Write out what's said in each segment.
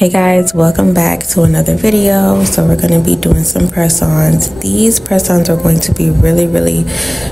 Hey guys, welcome back to another video. So we're going to be doing some press-ons. These press-ons are going to be really, really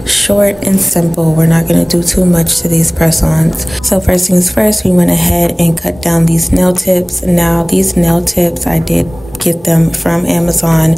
short and simple. We're not going to do too much to these press-ons. So first things first, we went ahead and cut down these nail tips. Now these nail tips, I did get them from Amazon.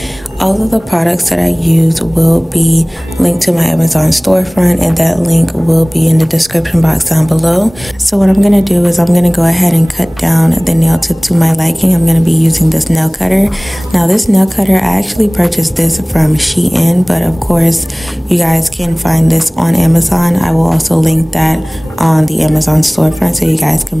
All of the products that I use will be linked to my Amazon storefront, and that link will be in the description box down below. So, what I'm going to do is I'm going to go ahead and cut down the nail tip to my liking. I'm going to be using this nail cutter. Now, this nail cutter, I actually purchased this from Shein, but of course, you guys can find this on Amazon. I will also link that on the Amazon storefront so you guys can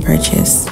purchase.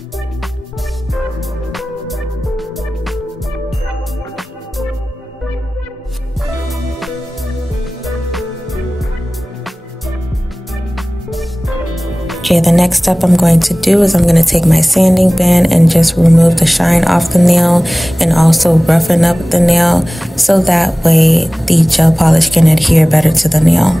Okay, the next step I'm going to do is I'm going to take my sanding band and just remove the shine off the nail and also roughen up the nail so that way the gel polish can adhere better to the nail.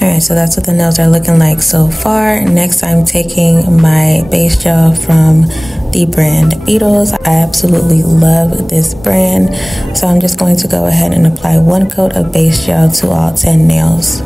Alright, so that's what the nails are looking like so far. Next, I'm taking my base gel from the brand Beetles. I absolutely love this brand. So I'm just going to go ahead and apply one coat of base gel to all 10 nails.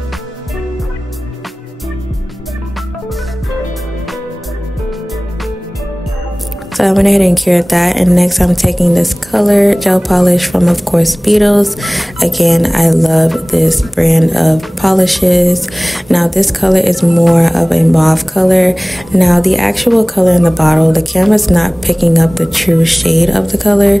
So I went ahead and cured that. And next I'm taking this color gel polish from, of course, Beetles. Again, I love this brand of polishes. Now this color is more of a mauve color. Now the actual color in the bottle, the camera's not picking up the true shade of the color,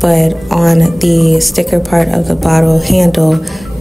but on the sticker part of the bottle handle,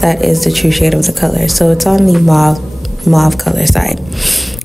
that is the true shade of the color. So it's on the mauve mauve color side.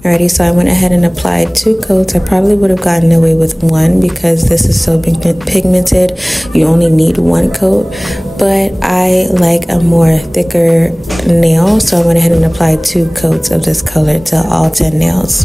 Alrighty, so I went ahead and applied two coats. I probably would have gotten away with one because this is so pigmented. You only need one coat, but I like a more thicker nail, so I went ahead and applied two coats of this color to all 10 nails.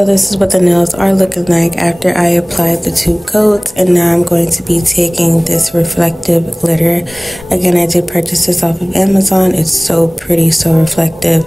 So this is what the nails are looking like after I applied the two coats and now I'm going to be taking this reflective glitter. Again, I did purchase this off of Amazon. It's so pretty, so reflective.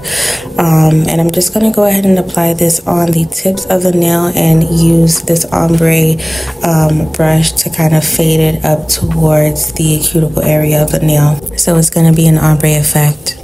Um, and I'm just going to go ahead and apply this on the tips of the nail and use this ombre um, brush to kind of fade it up towards the cuticle area of the nail. So it's going to be an ombre effect.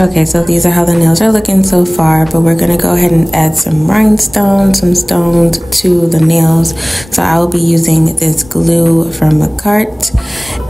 Okay, so these are how the nails are looking so far, but we're gonna go ahead and add some rhinestones, some stones to the nails. So I will be using this glue from Makartt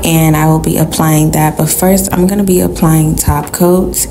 and I will be applying that. But first, I'm gonna be applying top coats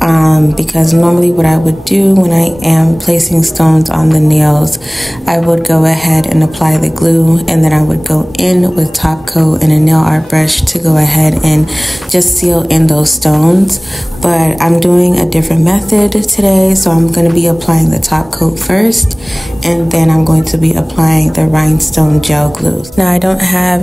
um, because normally what I would do when I am placing stones on the nails, I would go ahead and apply the glue and then I would go in with top coat and a nail art brush to go ahead and just seal in those stones. But I'm doing a different method today, so I'm going to be applying the top coat first, and then I'm going to be applying the rhinestone gel glue. Now, I don't have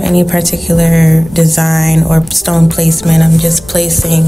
any particular design or stone placement. I'm just placing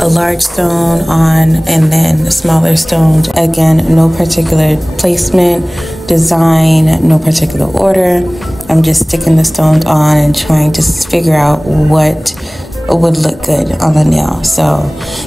a large stone on and then smaller stones. Again, no particular placement, design, no particular order. I'm just sticking the stones on and trying to figure out what would look good on the nail. So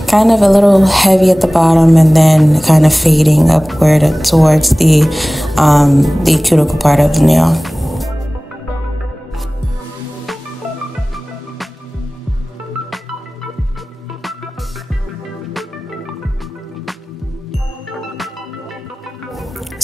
kind of a little heavy at the bottom and then kind of fading upward towards the, um, the cuticle part of the nail.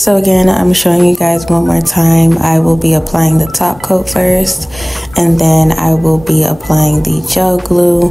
So again, I'm showing you guys one more time. I will be applying the top coat first and then I will be applying the gel glue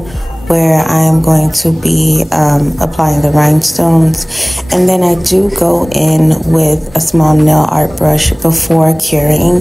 where I am going to be um, applying the rhinestones. And then I do go in with a small nail art brush before curing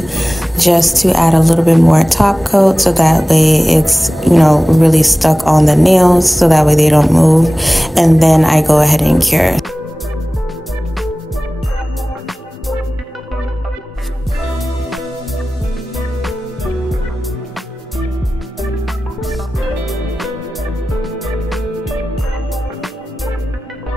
just to add a little bit more top coat so that way it's, you know, really stuck on the nails so that way they don't move. And then I go ahead and cure.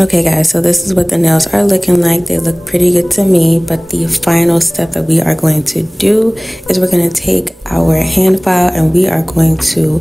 Okay guys, so this is what the nails are looking like. They look pretty good to me, but the final step that we are going to do is we're going to take our hand file and we are going to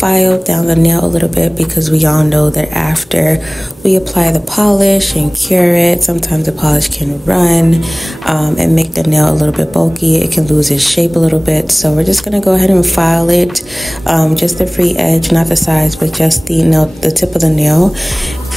file down the nail a little bit because we all know that after we apply the polish and cure it, sometimes the polish can run um, and make the nail a little bit bulky. It can lose its shape a little bit. So we're just going to go ahead and file it, um, just the free edge, not the sides, but just the nail, the tip of the nail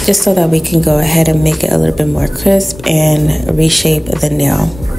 just so that we can go ahead and make it a little bit more crisp and reshape the nail.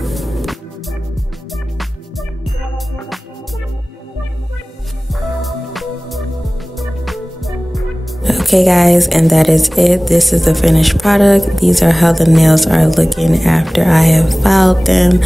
Okay guys, and that is it. This is the finished product. These are how the nails are looking after I have filed them.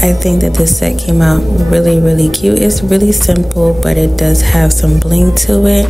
I think that this set came out really, really cute. It's really simple, but it does have some bling to it.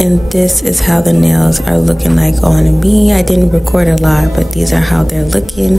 And this is how the nails are looking like on me. I didn't record a lot, but these are how they're looking.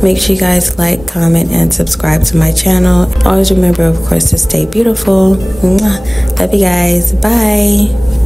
Make sure you guys like, comment, and subscribe to my channel. Always remember, of course, to stay beautiful. Love you guys. Bye.